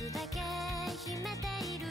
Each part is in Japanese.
つだけ秘めている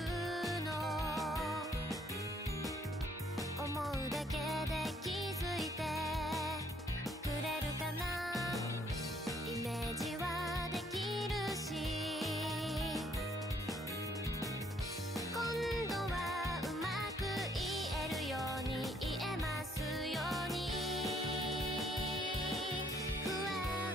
の。思うだけ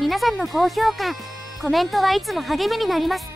皆さんの高評価、コメントはいつも励みになります。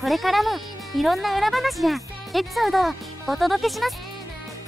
これからも、いろんな裏話や、エピソードをお届けします。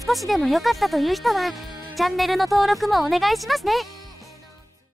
少しでも良かったという人は、チャンネルの登録もお願いしますね。